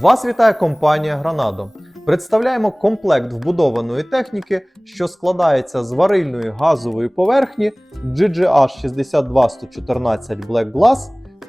Вас вітає компанія Гранадо. Представляємо комплект вбудованої техніки, що складається з варильної газової поверхні GGH 62114 Black Glass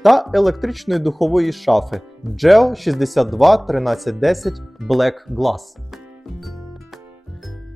та електричної духової шафи GEO 621310 Black Glass.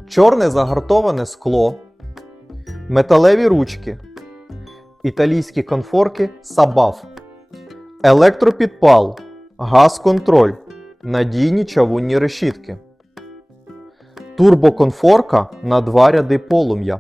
Чорне загартоване скло, металеві ручки, італійські конфорки Sabaf, електропідпал, газ-контроль, надійні чавунні решітки, турбоконфорка на два ряди полум'я.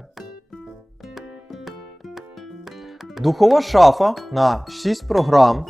Духова шафа на 6 програм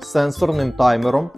з сенсорним таймером,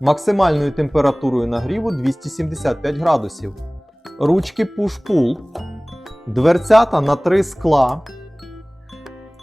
максимальною температурою нагріву 275 градусів, ручки push-pull, дверцята на 3 скла,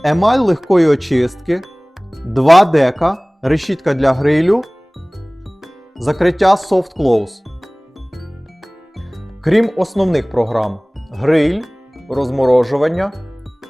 емаль легкої очистки, 2 дека, решітка для грилю, закриття Soft Close. Крім основних програм: гриль, розморожування,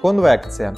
конвекція.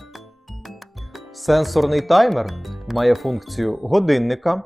Сенсорний таймер має функцію годинника,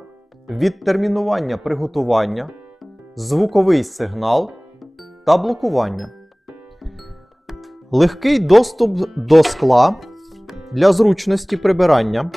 відтермінування приготування, звуковий сигнал та блокування. Легкий доступ до скла для зручності прибирання.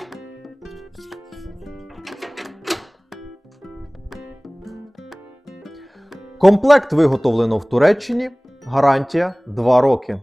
Комплект виготовлено в Туреччині. Гарантія 2 роки.